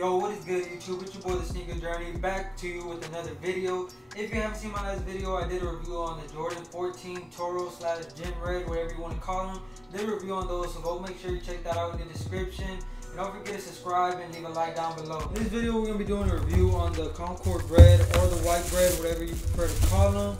Yo, what is good YouTube? It's your boy The Sneaker Journey back to you with another video. If you haven't seen my last video, I did a review on the Jordan 14 Toro slash Gym Red, whatever you want to call them. Did a review on those, so go make sure you check that out in the description. And don't forget to subscribe and leave a like down below. In this video, we're going to be doing a review on the Concord Bred or the White Bred, whatever you prefer to call them.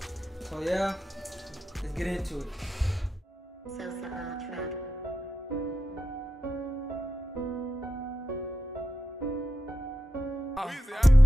So yeah, let's get into it. Sosa uh, Trap.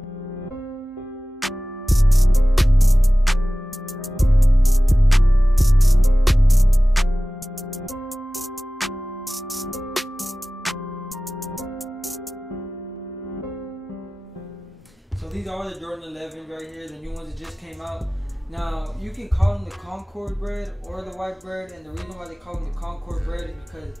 These are the Jordan 11 right here, the new ones that just came out. Now you can call them the Concord bred or the white bred, and the reason why they call them the Concord bred is because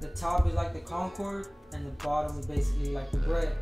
the top is like the Concord and the bottom is basically like the bred.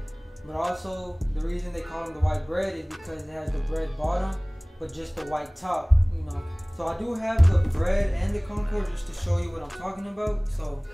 But also the reason they call them the white bred is because it has the bred bottom, but just the white top. You know. So I do have the bred and the Concord just to show you what I'm talking about. So.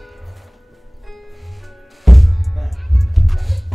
Bam.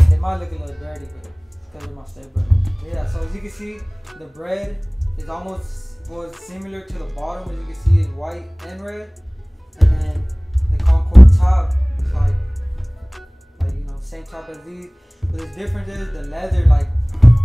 They might look a little dirty, but because of my stepbrother. Yeah, so as you can see, the bred is almost was similar to the bottom. As you can see, it's white and red, and then the Concord top is like, like you know, same top as these. But the difference is the leather, like,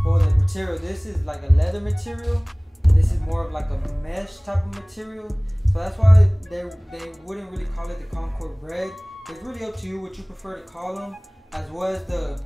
or the material. This is like a leather material, and this is more of like a mesh type of material. So that's why they they wouldn't really call it the Concord bred. It's really up to you what you prefer to call them, as well as the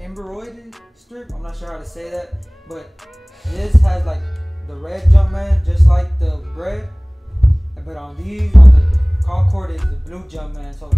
embroidered strip. I'm not sure how to say that, but this has like the red Jumpman, just like the bred. But on these, on the Concord is the blue Jumpman. So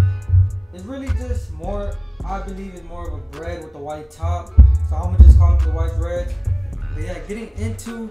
it's really just more. I believe it's more of a bred with a white top. So I'm gonna just call it the white bred. But yeah, getting into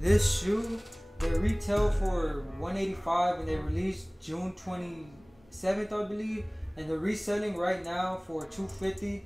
this shoe, they retail for 185 and they released June 27th, I believe, and they're reselling right now for 250.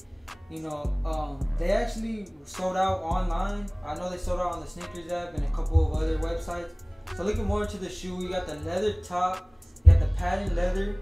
You know, um, they actually sold out online. I know they sold out on the sneakers app and a couple of other websites. So looking more into the shoe, you got the leather top, you got the patent leather,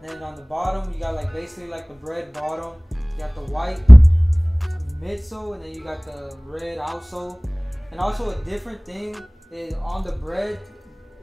then on the bottom you got like basically like the bred bottom. You got the white midsole, and then you got the red outsole. And also a different thing is on the bred,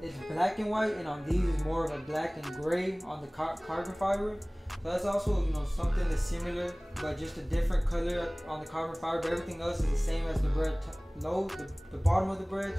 it's black and white, and on these is more of a black and gray on the car- carbon fiber. That's also you know something that's similar, but just a different color on the carbon fiber. But everything else is the same as the bred low, the, the bottom of the bred.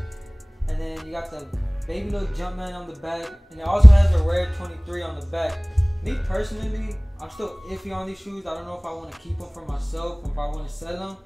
And then you got the baby look Jumpman on the back, and it also has a Rare 23 on the back. Me personally, I'm still iffy on these shoes. I don't know if I want to keep them for myself or if I want to sell them.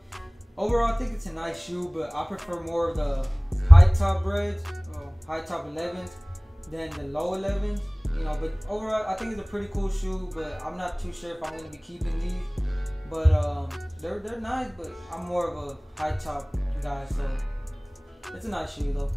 Overall, I think it's a nice shoe, but I prefer more of the high top breds, high top 11s, than the low 11s. You know, but overall, I think it's a pretty cool shoe, but I'm not too sure if I'm going to be keeping these. But um, they're they're nice, but I'm more of a high top guy, so it's a nice shoe though.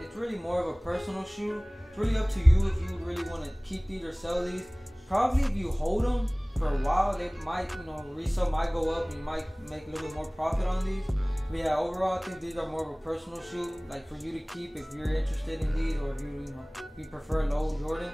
It's really more of a personal shoe. It's really up to you if you really want to keep these or sell these. Probably if you hold them for a while, they might, you know, resale might go up and you might make a little bit more profit on these. But yeah, overall, I think these are more of a personal shoe, like for you to keep if you're interested in these or if you, you know, you prefer low Jordan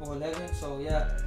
or 11. So yeah,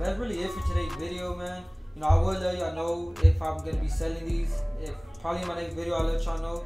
that's really it for today's video, man. You know, I will let y'all know if I'm gonna be selling these. If probably in my next video, I'll let y'all know.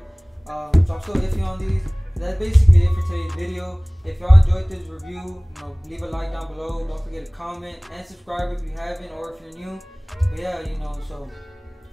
Um, so I'm still iffy on these. That's basically it for today's video. If y'all enjoyed this review, you know, leave a like down below. Don't forget to comment and subscribe if you haven't or if you're new. But yeah, you know, so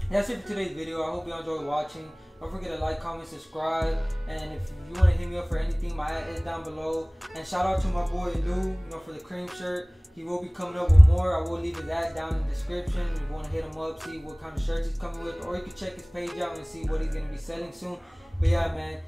that's it for today's video. I hope y'all enjoyed watching. Don't forget to like, comment, subscribe. And if you want to hit me up for anything, my ad is down below. And shout out to my boy Lou, you know, for the Kreme shirt. He will be coming up with more. I will leave his ad down in the description. If you want to hit him up, see what kind of shirts he's coming with. Or you can check his page out and see what he's going to be selling soon. But yeah, man.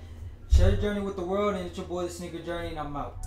Share the journey with the world, and it's your boy, The Sneaker Journey, and I'm out.